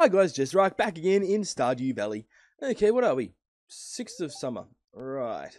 Hi guys, Jester Arke back again in Stardew Valley. Okay, what are we? 6th of summer. Right.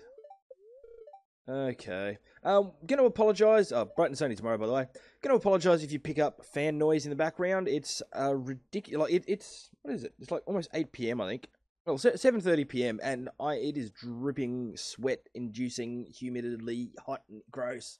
Okay. Um, gonna apologise. Oh, Brighton's only tomorrow, by the way. Gonna apologise if you pick up fan noise in the background. It's uh, ridiculous. It, it's what is it? It's like almost 8 p.m. I think. Well, 7:30 p.m. and I it is dripping, sweat-inducing, humidity, hot, and gross.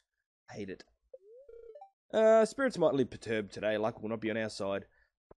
hate it. Uh, spirits might live perturbed today. Luck will not be on our side.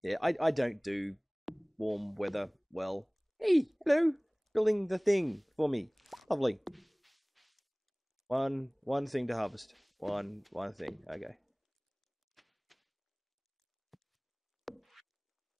Yeah, I I don't do warm weather well. Hey, hello, building the thing for me. Lovely. One one thing to harvest. One one thing. Okay.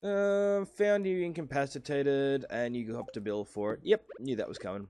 Um, found you incapacitated, and you got to bill for it. Yep, knew that was coming.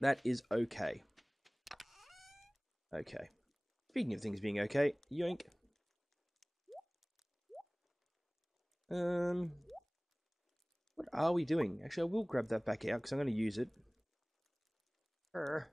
That is okay. Okay. Speaking of things being okay, yoink. Um, what are we doing? Actually, I will grab that back out because I'm going to use it. Urgh.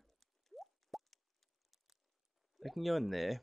I can go in there.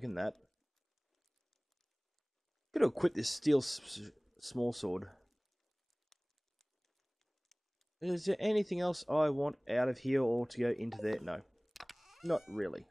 Can that. Gotta equip this steel small sword. Is there anything else I want out of here or to go into there? No. Not really.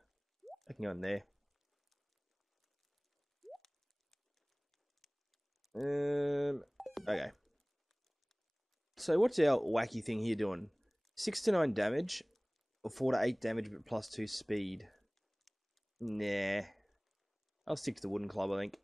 I can go in there. Um, okay. So what's our wacky thing here doing? 6 to 9 damage, or 4 to 8 damage but plus 2 speed. Nah. I'll stick to the wooden club, I think.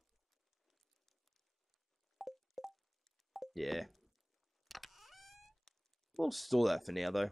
Yeah. We'll store that for now, though.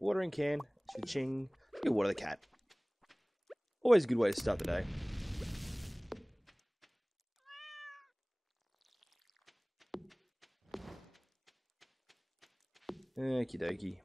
Watering can. Cha-ching. Water the cat. Always a good way to start the day. Okie dokie.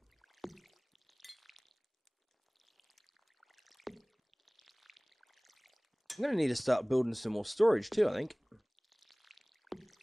I'm going to need to start building some more storage too, I think.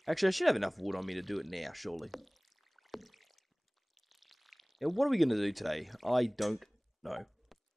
Actually, I should have enough wood on me to do it now, surely. Now, what are we going to do today? I don't know.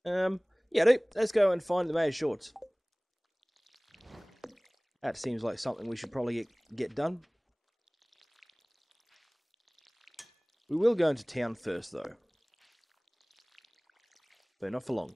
Um, yeah, dude, let's go and find the mayor's shorts. That seems like something we should probably get, get done. We will go into town first, though. But not for long.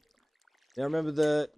Now, remember, the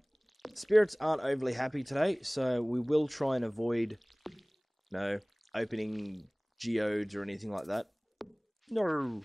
spirits aren't overly happy today, so we will try and avoid, no, opening geodes or anything like that. No.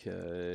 Okay.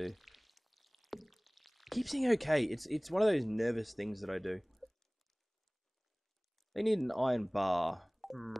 Keep saying okay. It's it's one of those nervous things that I do. They need an iron bar. Hmm.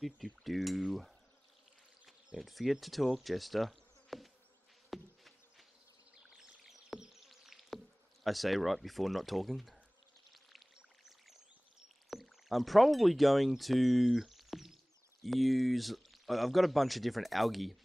Do do do. Don't forget to talk, Jester. I say right before not talking. I'm probably going to use... I've got a bunch of different algae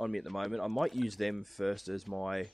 on me at the moment. I might use them first as my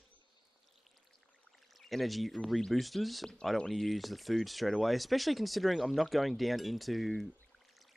energy reboosters. I don't want to use the food straight away, especially considering I'm not going down into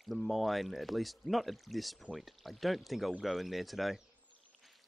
the mine, at least not at this point. I don't think I'll go in there today.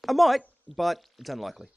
I might, but it's unlikely.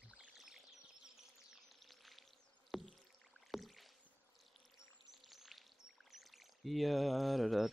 Yeah.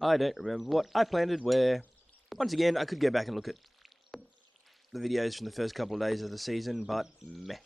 I don't remember what I planted where. Once again, I could go back and look at the videos from the first couple of days of the season, but meh.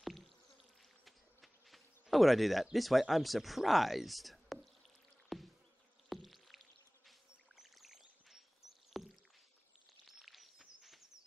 Why would I do that? This way, I'm surprised.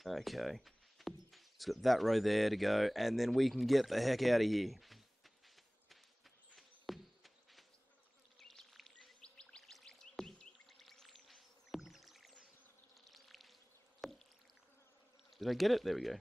Okay. It's got that row there to go, and then we can get the heck out of here. Did I get it? There we go.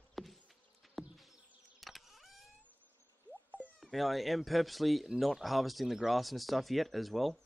Now, I am purposely not harvesting the grass and stuff yet as well.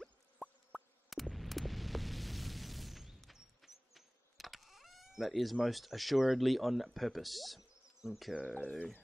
That is most assuredly on purpose. Okay.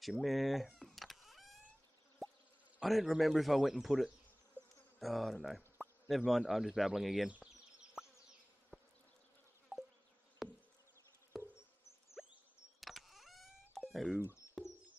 Chimere. I don't remember if I went and put it... Oh, I don't know. Never mind, I'm just babbling again. Oh,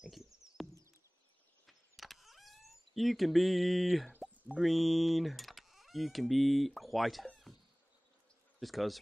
thank you. You can be green. You can be white. Just cause.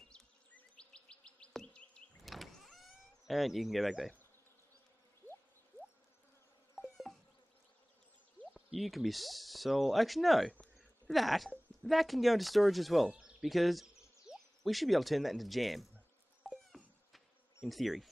And you can go back there. You can be sold. Actually, no. That that can go into storage as well because we should be able to turn that into jam. In theory.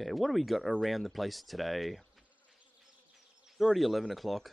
Okay, what do we got around the place today? It's already 11 o'clock.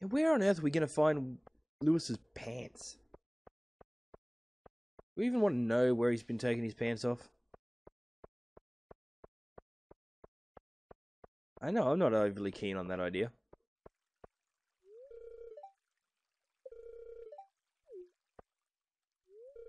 Where on earth are we going to find Lewis's pants? Do we even want to know where he's been taking his pants off? I know, I'm not overly keen on that idea.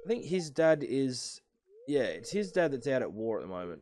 I think his dad is... Yeah, it's his dad that's out at war at the moment.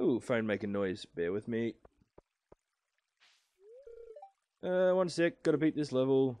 Ooh, phone making noise. Bear with me. Uh, one sec. Gotta beat this level.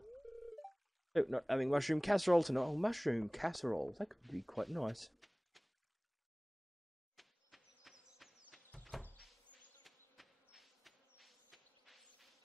Oh, not having mushroom casserole tonight. Oh, mushroom casserole. That could be quite nice.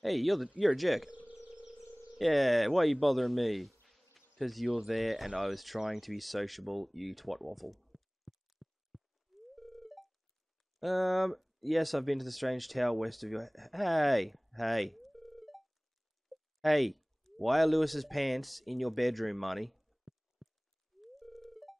Hey, you're the, you're a jerk. Yeah, why are you bothering me? Because you're there and I was trying to be sociable, you twat waffle. Um, yes, I've been to the strange tower west of your... Hey, hey. Hey, why are Lewis's pants in your bedroom, Marnie?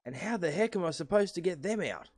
And how the heck am I supposed to get them out?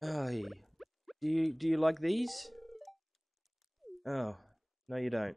Oh, do you do you like these? Oh, no, you don't.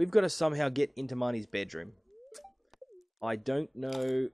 We've got to somehow get into Marnie's bedroom. I don't know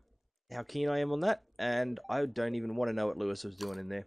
how keen I am on that, and I don't even want to know what Lewis was doing in there.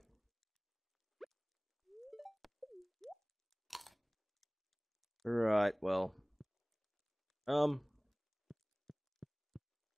Right, well. Um.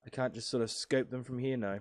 I can't just sort of scope them from here, no.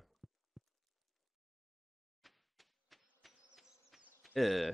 Uh.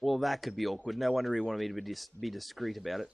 Well, that could be awkward. No wonder he wanted me to be, dis be discreet about it.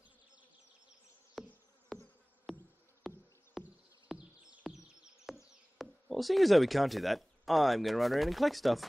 Well, seeing as though we can't do that, I'm going to run around and collect stuff.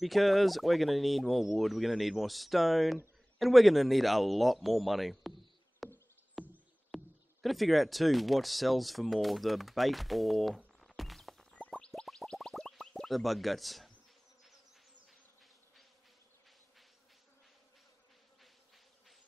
Because we're going to need more wood, we're going to need more stone, and we're going to need a lot more money. Gotta figure out too what sells for more, the bait or the bug guts.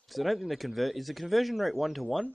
So I don't think the convert is the conversion rate one to one.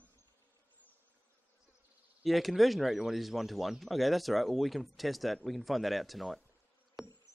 Yeah, conversion rate is one to one. Okay, that's all right. Well, we can test that. We can find that out tonight.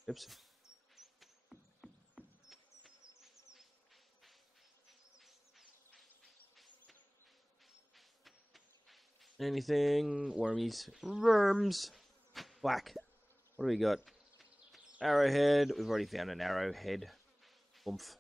Oops. Anything? Wormies. Worms. Whack. What do we got? Arrowhead. We've already found an arrowhead. Oomph.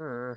Uh.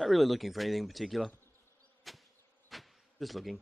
Not really looking for anything in particular. Just looking.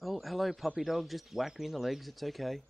Oh, hello, puppy dog. Just whack me in the legs. It's okay.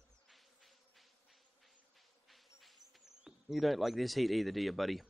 You don't like this heat either, do you, buddy?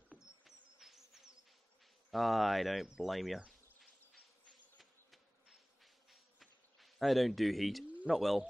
I don't blame you. I don't do heat. Not well.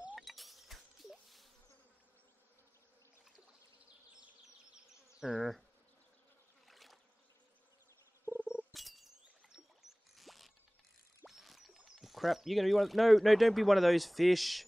Crap, you're gonna be one of, No, no, don't be one of those fish.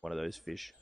One of those fish.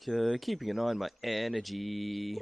Keeping an eye on my energy.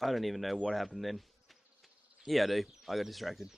I don't even know what happened then. Yeah, I do. I got distracted.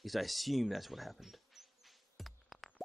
At least I assume that's what happened.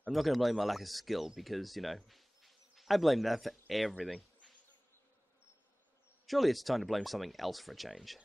I'm not going to blame my lack of skill because, you know, I blame that for everything. Surely it's time to blame something else for a change.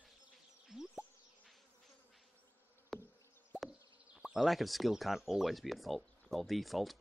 My lack of skill can't always be at fault, or the fault.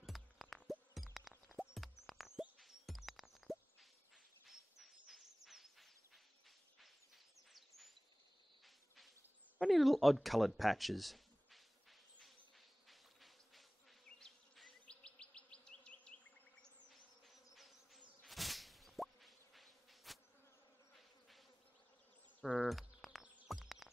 Little odd coloured patches.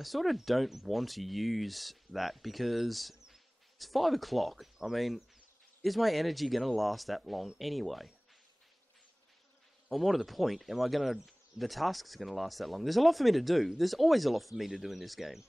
I sort of don't want to use that because it's five o'clock. I mean, is my energy going to last that long anyway? And more to the point, am I going to... The tasks are going to last that long. There's a lot for me to do. There's always a lot for me to do in this game.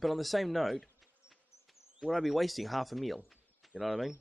But on the same note, would I be wasting half a meal? You know what I mean?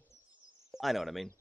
I know what I mean.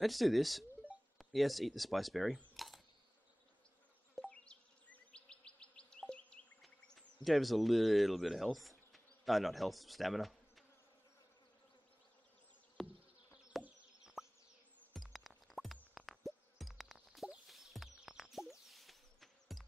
Let's do this. Yes, eat the spice berry. Gave us a little bit of health. Uh, not health, stamina.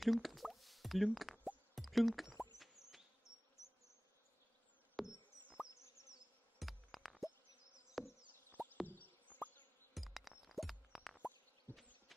Plunk, plunk, plunk.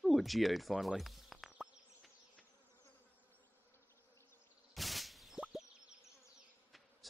Ooh, a geode finally.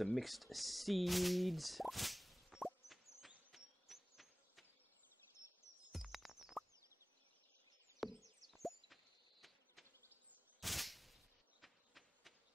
Some mixed seeds.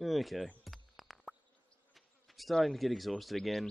Okay. Starting to get exhausted again.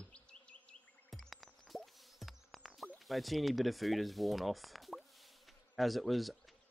My teeny bit of food has worn off, as it was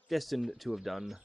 destined to have done.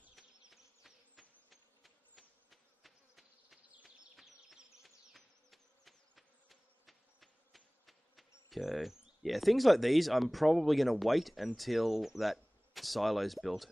Okay. Yeah, things like these, I'm probably going to wait until that silo's built.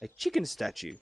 A chicken statue.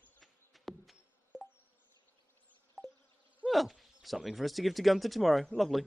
Well, something for us to give to Gunther tomorrow. Lovely.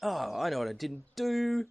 Oh, I know what I didn't do.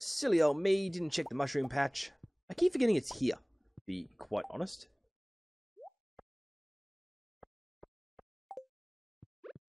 Silly old me, didn't check the mushroom patch. I keep forgetting it's here, to be quite honest.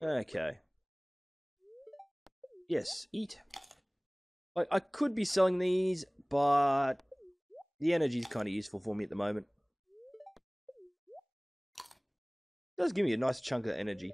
Okay. Yes, eat. I, I could be selling these, but the energy is kind of useful for me at the moment. It does give me a nice chunk of energy.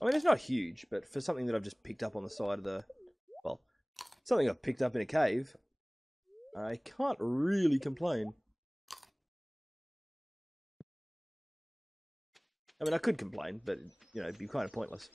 I mean, it's not huge, but for something that I've just picked up on the side of the... Well, something I've picked up in a cave, I can't really complain. I mean, I could complain, but, you know, it'd be kind of pointless.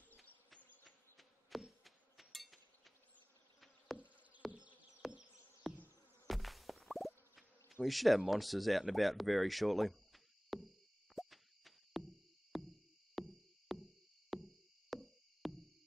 We should have monsters out and about very shortly.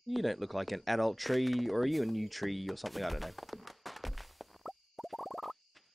You don't look like an adult tree, or are you a new tree or something? I don't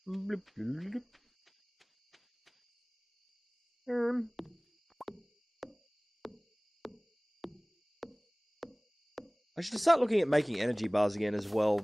know. Um. I should start looking at making energy bars again as well.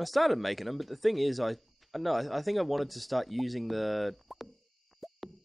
I started making them, but the thing is, I, I know, I, I think I wanted to start using the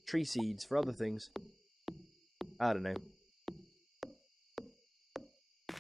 tree seeds for other things. I don't know.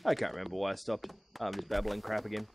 I can't remember why I stopped. I'm just babbling crap again.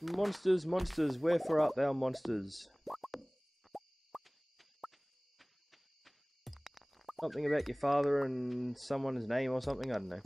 Monsters, monsters, wherefore art thou monsters? Something about your father and someone's name or something? I don't know.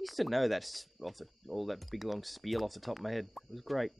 You just didn't know that off the, all that big long spiel off the top of my head. It was great.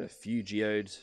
A few geodes.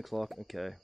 O'clock, okay.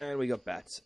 And we got bats.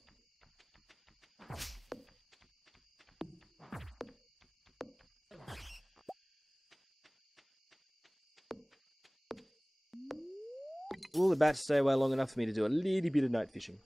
Will the bats stay away long enough for me to do a little bit of night fishing?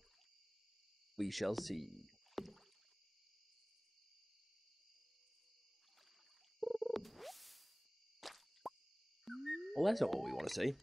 We shall see. Well, that's not what we want to see.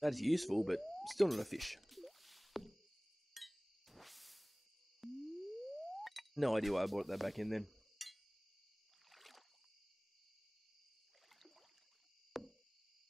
That's useful, but still not a fish. No idea why I brought that back in then.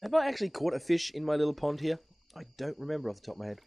Have I actually caught a fish in my little pond here? I don't remember off the top of my head.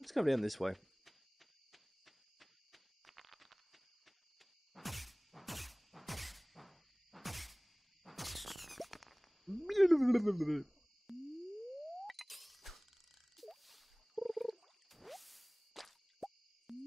Let's come down this way.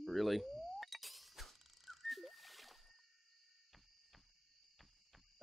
Really?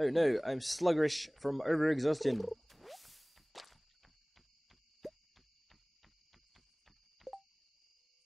Oh no, I'm sluggish from overexhaustion.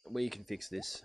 We can fix this.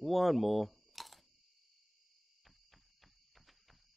One more.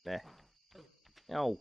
There. Ow.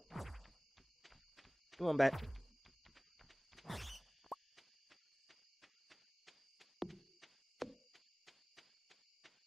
Come on, bat.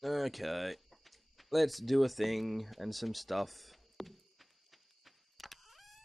Okay. Let's do a thing and some stuff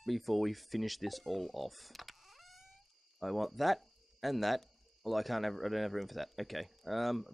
before we finish this all off. I want that and that. Well, I can't have, I don't have room for that. Okay. Um,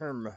Herm.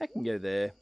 That can go there.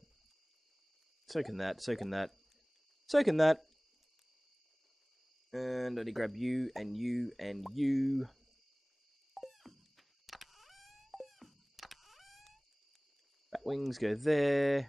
So can that, so can that. So can that. And I need to grab you, and you, and you. Wings go there.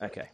Okay.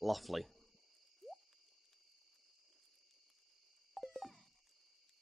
Lovely.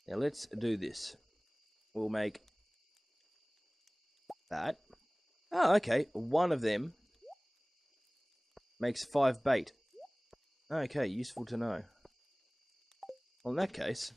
Now let's do this. We'll make that. Oh, okay. One of them makes five bait. Okay, useful to know. Well, in that case,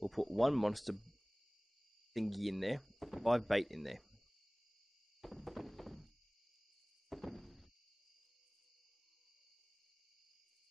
we'll put one monster thingy in there, five bait in there.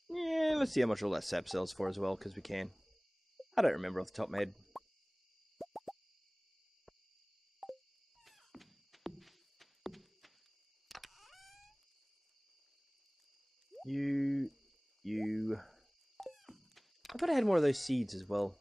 Yeah, let's see how much all that sap sells for as well, because we can. I don't remember off the top of my head. You, you. I thought I had more of those seeds as well.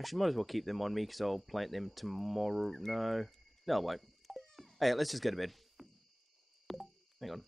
Actually, might as well keep them on me because I'll plant them tomorrow. No, no, I won't. Hey, let's just go to bed. Hang on.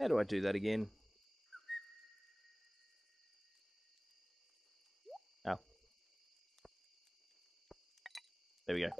How do I do that again? Oh. There we go.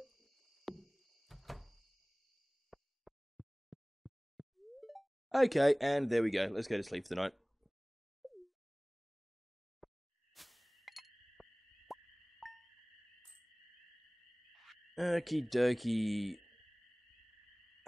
Okay, and there we go. Let's go to sleep for the night. Okie dokie.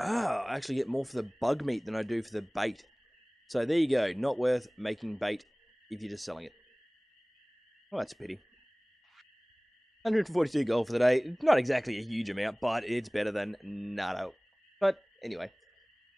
Oh, I actually get more for the bug meat than I do for the bait. So there you go. Not worth making bait if you're just selling it. Oh, that's a pity. 142 gold for the day. Not exactly a huge amount, but it's better than nada. But anyway,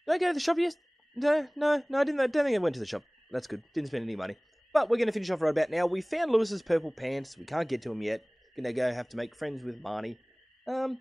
did I go to the shop yet? No, no, no. I didn't. I don't think I went to the shop. That's good. Didn't spend any money. But we're going to finish off right about now. We found Lewis's purple pants. We can't get to him yet. Gonna go have to make friends with Marnie. Um,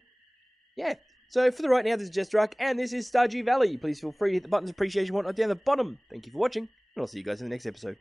yeah. So for the right now, this is Jester Arke, and this is Stardew Valley. Please feel free to hit the buttons, appreciation, whatnot down the bottom. Thank you for watching, and I'll see you guys in the next episode.